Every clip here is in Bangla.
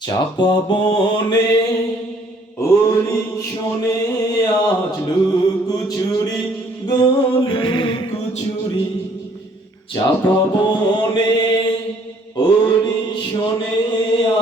চাপা বনে ওলি শোনে, আজ লুকুচুরি গলুকুচুরি চাপা বনে ওলি শোনে,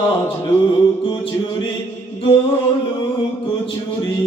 আজ লুকুচুরি গলুকুচুরি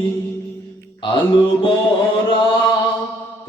আলো বরা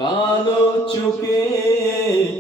কালো চোখে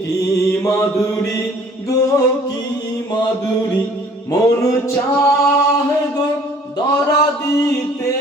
কি মাধুরী, গো কি মাধুরী। মন চাহে গো, দরা দিতে।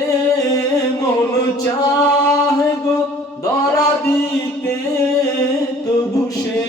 মন চাহে গো, দরা দিতে। তবু সে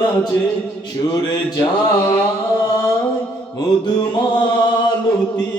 লাজে সরে যায়, মধুমালতী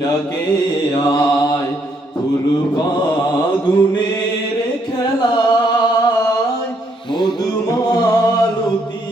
ডাকে আয়। ফুল ফাগুনের খেলায়, মধুমালতী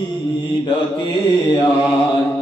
ডাকে আয়।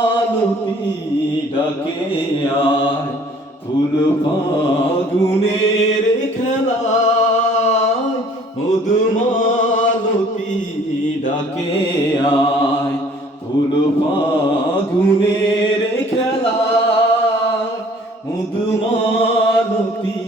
মধুমালতী ডাকে আয় ফুল ফাগুনের খেলায় মধুমালতী ডাকে আয় ফুল ফাগুনের খেলায় মধুমালতী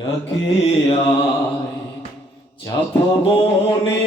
ডাকে আয় চাপা বনে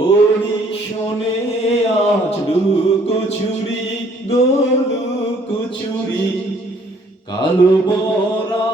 ওড়ি শোনে আজ লুকোচুরি গোলু কালো বরা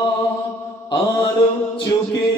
আলো চোখে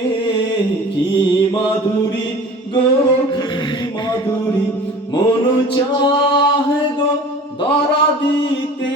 কি মাধুরী গো, কি মাধুরী। মন চাহে গো দরা দিতে,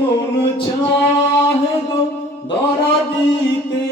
মন চাহে গো দরা দিতে।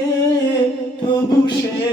তবু সে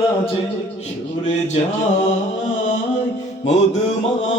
লাজে সরে যায় মধুমালতী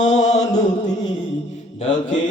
ডাকে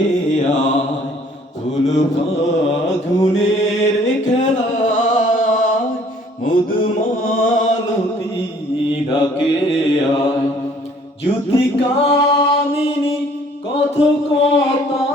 আয় ফুল ফাগুনের খেলায় মধুমালতী ডাকে আয়। জুতি কামিনী কত কথা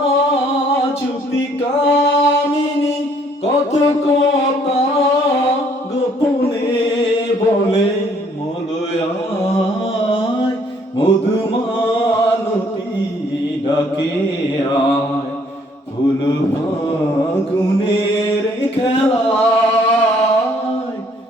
জুতি কামিনী কত কথা গোপনে বলে মলয়ায়। মধুমালতী ডাকে